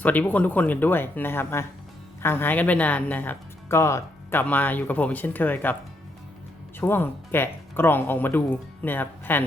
สวัสดีผู้คนทุกคนกันด้วยนะครับอะห่างหายกันไปนานนะครับ ก็กลับมาอยู่กับผมอีกเช่นเคยกับ ช่วงแกะกล่องออกมาดูนะครับแผ่น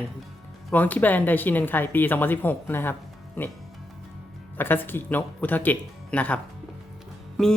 วังคิแบนไดชินเนนไคปี 2016 นะครับนี่ตาคาสกิโนอุทาเกะนะครับ มี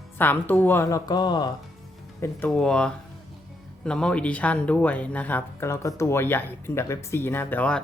3 ตัวแล้วก็เป็นตัว normal edition ด้วยนะครับ แล้วก็ตัวใหญ่เป็นแบบ FC นะครับ แต่ว่า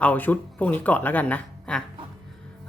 เอาชุดพวกนี้ก่อนแล้วกันนะ อะ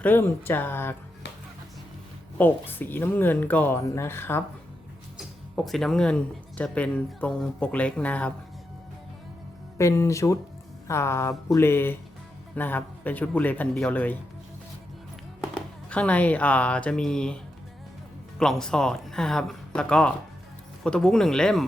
เริ่มจากปกสีน้ำเงินก่อนนะครับ ปกสีน้ำเงินจะเป็นตรงปกเล็กนะครับ เป็นชุดบุเลนะครับ เป็นชุดบุเลแผ่นเดียวเลย ข้างในจะมีกล่องสอดนะครับ แล้วก็โฟโต้บุ๊กหนึ่งเล่ม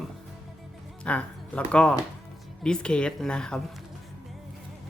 อะ แล้วก็ดิสเคสนะครับ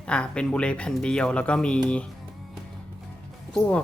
อ่าเป็นบุเลแผ่นเดียวแล้วก็มี พวก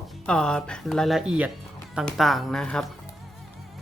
แผ่นรายละเอียดต่างๆนะครับ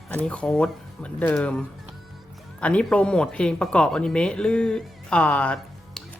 อันนี้โค้ดเหมือนเดิม อันนี้โปรโมทเพลงประกอบอนิเมะหรืออ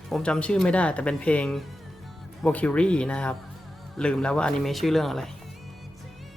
ผมจำชื่อไม่ได้แต่เป็นเพลง v o c u r y นะครับ ลืมแล้วว่าอนิเมะชื่อเรื่องอะไร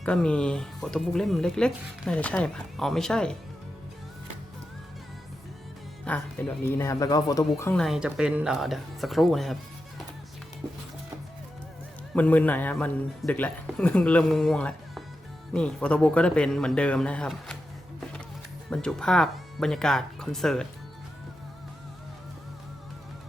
ก็มีโฟโต้บุ๊กเล่มเล็กๆ น่าจะใช่ปะอ๋อไม่ใช่ อะ เป็นแบบนี้นะครับ แล้วก็โฟโต้บุ๊กข้างในจะเป็นเอ่อเดี๋ยวสักครู่นะครับ มึนๆหน่อยครับมันดึกแล้ว เริ่มง่วงๆแล้วนี่โฟโต้บุ๊กก็จะเป็นเหมือนเดิมนะครับ บรรจุภาพบรรยากาศคอนเสิร์ต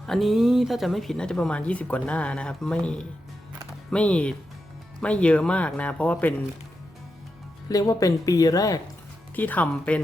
อันนี้ถ้าจะไม่ผิดน่าจะประมาณ 20 กว่าหน้านะครับ ไม่ไม่ไม่เยอะมากนะ เพราะว่าเป็น เรียกว่าเป็นปีแรกที่ทำเป็น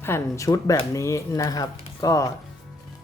แผ่นชุดแบบนี้นะครับ ก็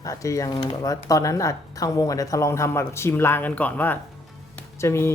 อาจจะยังแบบว่าตอนนั้นอาจทางวงอาจจะทดลองทำมาแบบชิมลางกันก่อนว่า จะมี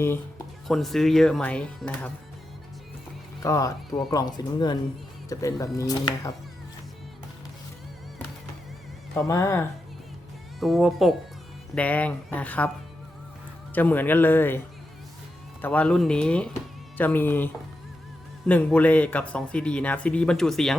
คนซื้อเยอะไหมนะครับ ก็ตัวกล่องสีน้ำเงินจะเป็นแบบนี้นะครับ ต่อมาตัวปกแดงนะครับ จะเหมือนกันเลย แต่ว่ารุ่นนี้จะมี 1บูเลกับ2 CD นะครับ CD บรรจุเสียง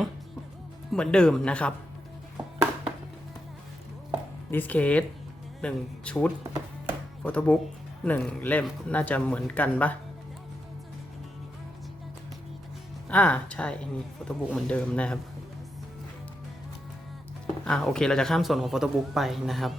เหมือนเดิมนะครับดิสเคส1ชุดโฟโต้บุ๊ก 1เล่มน่าจะเหมือนกันปะอ่าใช่นี่โฟโต้บุ๊กเหมือนเดิมนะครับ อ่าโอเคเราจะข้ามส่วนของโฟโต้บุ๊กไปนะครับ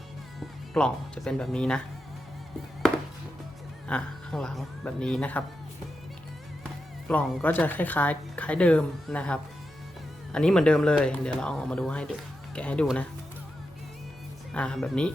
กล่องจะเป็นแบบนี้นะ อะข้างหลังแบบนี้นะครับ กล่องก็จะคล้ายๆคล้ายเดิมนะครับ อันนี้เหมือนเดิมเลย เดี๋ยวเราเอาออกมาดูให้ดูแกะให้ดูนะ อ่าแบบนี้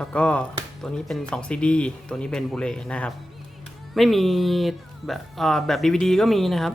แล้วก็ตัวนี้เป็น2 CD ตัวนี้เป็นบูเลนะครับ ไม่มีแบบแบบ DVD ก็มีนะครับ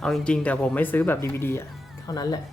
เอาจริง ๆ แต่ผมไม่ซื้อแบบ DVD อะเท่านั้นแหละ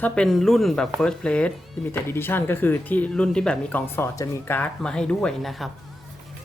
ถ้าเป็นรุ่นแบบ first place limited edition ก็คือที่รุ่นที่แบบมีกล่องสอดจะมีการ์ดมาให้ด้วยนะครับ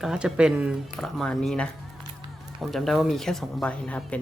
การ์ดจะเป็นประมาณนี้นะ ผมจำได้ว่ามีแค่ 2 ใบนะครับ เป็น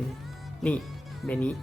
นี่เบนี้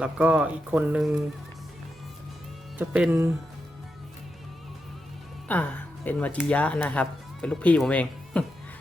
แล้วก็อีกคนนึง จะเป็น อ่า เป็นวาจิยะนะครับ เป็นลูกพี่ผมเอง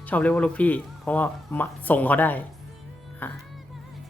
ชอบเรียกว่าลูกพี่ เพราะว่ามาส่งเขาได้ อ่า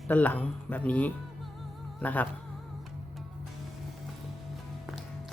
ด้านหลังแบบนี้นะครับ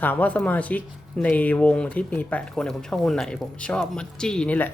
ถามว่าสมาชิกในวงที่มี 8 คนเนี่ยผมชอบคนไหน ผมชอบมัจจี้นี่แหละ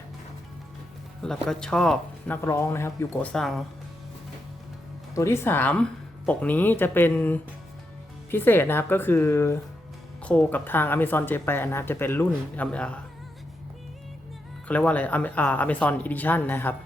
แล้วก็ชอบนักร้องนะครับยูโกซัง ตัวที่ 3 ปกนี้จะเป็น พิเศษนะครับก็คือโคกับทาง Amazon Japan นะครับ จะเป็นรุ่นเขาเรียกว่าอะไรอ่า Amazon Edition นะครับ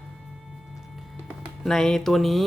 ในตัวนี้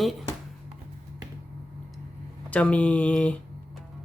จะมี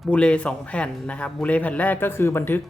บูเลสองแผ่นนะครับบูเลแผ่นแรกก็คือบันทึก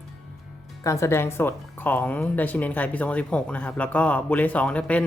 การแสดงสดของไดชินเนนไคปี 2016 นะครับ แล้วก็บูเลสองจะเป็น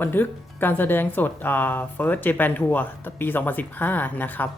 บันทึกการแสดงสดอ่า First Japan Tour ปี 2015 นะครับ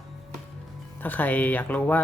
ถ้าใครอยากรู้ว่า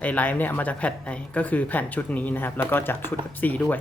ไอไลฟ์เนี่ยมาจากแผ่นไหนก็คือแผ่นชุดนี้นะครับ แล้วก็จากชุด FC ด้วย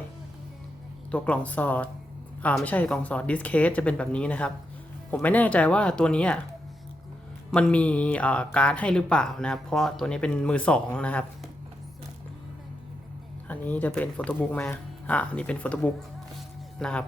ตัวกล่องสอดอ่าไม่ใช่กล่องสอดดิสเคสจะเป็นแบบนี้นะครับ ผมไม่แน่ใจว่าตัวนี้อะมันมีการ์ดให้หรือเปล่านะครับ เพราะตัวนี้เป็นมือสองนะครับ อันนี้จะเป็นโฟโต้บุ๊กไหมอะอันนี้เป็นโฟโต้บุ๊กนะครับ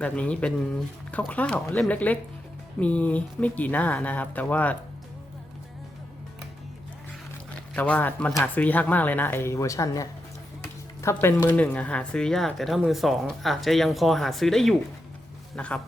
แบบนี้เป็นคร่าวๆเล่มเล็ก ๆ มีไม่กี่หน้านะครับ แต่ว่า แต่ว่ามันหาซื้อยากมากเลยนะไอเวอร์ชันเนี้ยถ้าเป็นมือหนึ่งอะหาซื้อยาก แต่ถ้ามือสองอาจจะยังพอหาซื้อได้อยู่นะครับ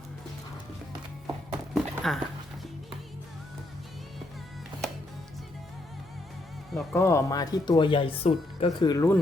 อะแล้วก็มาที่ตัวใหญ่สุดก็คือรุ่น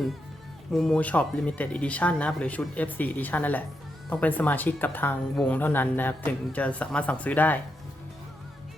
m o m o Shop Limited Edition นะครับหรือชุด F4 Edition นั่นแหละ ต้องเป็นสมาชิกกับทางวงเท่านั้นนะครับ ถึงจะสามารถสั่งซื้อได้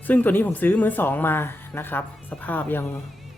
ซึ่งตัวนี้ผมซื้อมือสองมานะครับ สภาพยัง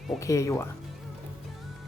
โอเคอยู่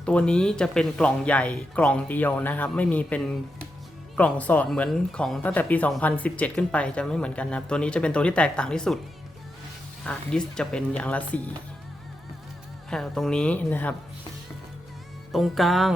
ตัวนี้จะเป็นกล่องใหญ่กล่องเดียวนะครับ ไม่มีเป็นกล่องสอดเหมือนของตั้งแต่ปี 2017 ขึ้นไปจะไม่เหมือนกันนะครับ ตัวนี้จะเป็นตัวที่แตกต่างที่สุดอะดิสจะเป็นอย่างละสีแถวตรงนี้นะครับ ตรงกลาง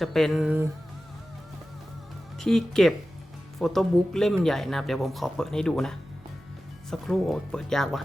จะเป็นที่เก็บ โฟโต้บุ๊กเล่มใหญ่นะครับ เดี๋ยวผมขอเปิดให้ดูนะ สักครู่เปิดยากว่ะ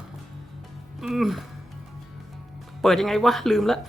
เปิดยังไงวะ ลืมละ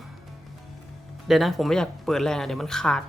เดี๋ยวนะ ผมไม่อยากเปิดแรงอะเดี๋ยวมันขาด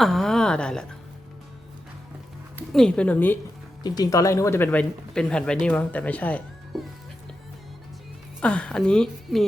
อ่า ได้ละ นี่เป็นแบบนี้ จริง ๆ ตอนแรกนึกว่าจะเป็นไวเป็นแผ่นไวนิลมั้งแต่ไม่ใช่ อะ อันนี้มี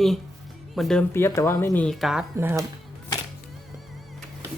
เหมือนเดิมเปียบแต่ว่าไม่มีการ์ดนะครับ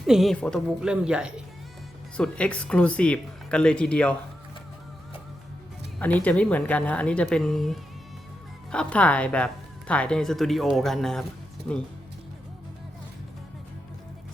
นี่โฟโต้บุ๊กเล่มใหญ่ สุด Exclusive กันเลยทีเดียว อันนี้จะไม่เหมือนกันนะ อันนี้จะเป็นภาพถ่ายแบบถ่ายในสตูดิโอกันนะครับ นี่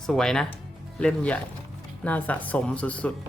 สวยนะ เล่มใหญ่ น่าสะสมสุดๆ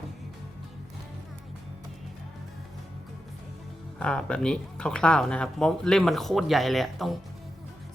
อ่าแบบนี้คร่าวๆนะครับเพราะเล่มมันโคตรใหญ่เลยต้อง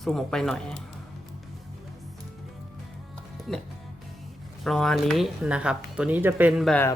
ซูมออกไปหน่อยเนี่ย ประมาณนี้นะครับ ตัวนี้จะเป็นแบบ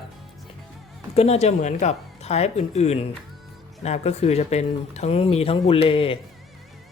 ก็น่าจะเหมือนกับ type อื่นๆนะครับก็คือจะเป็นทั้งมีทั้งบุลเล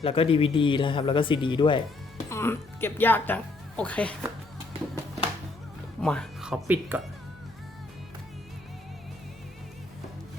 แล้วก็ DVD นะครับ แล้วก็ CD ด้วย เก็บยากจัง โอเค มาขอปิดก่อน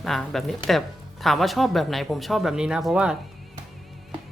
อ่าแบบนี้แต่ถามว่าชอบแบบไหนผมชอบแบบนี้นะ เพราะว่า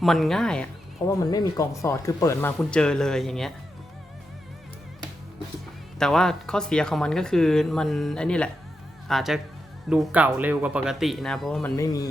มันง่ายอะ่ะเพราะว่ามันไม่มีกล่องสอดคือเปิดมาคุณเจอเลยอย่างเงี้ย แต่ว่าข้อเสียของมันก็คือมันไอ้นี่แหละ อาจจะดูเก่าเร็วกว่าปกตินะ เพราะว่ามันไม่มี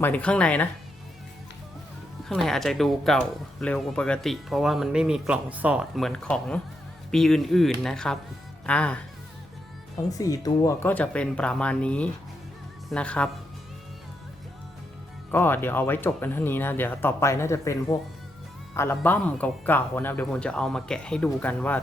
หมายถึงข้างในนะ ข้างในอาจจะดูเก่าเร็วกว่าปกติ เพราะว่ามันไม่มีกล่องสอดเหมือนของปีอื่นๆนะครับ อ่า ทั้ง 4 ตัวก็จะเป็นประมาณนี้นะครับ ก็เดี๋ยวเอาไว้จบกันเท่านี้นะ เดี๋ยวต่อไปน่าจะเป็นพวกอัลบั้มเก่าๆนะ เดี๋ยวผมจะเอามาแกะให้ดูกันว่า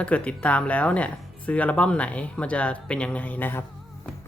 ถ้าเกิดติดตามแล้วเนี่ยซื้ออัลบั้มไหนมันจะเป็นยังไงนะครับ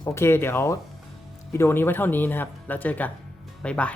โอเค เดี๋ยววิดีโอนี้ไว้เท่านี้นะครับ แล้วเจอกัน บ๊ายบาย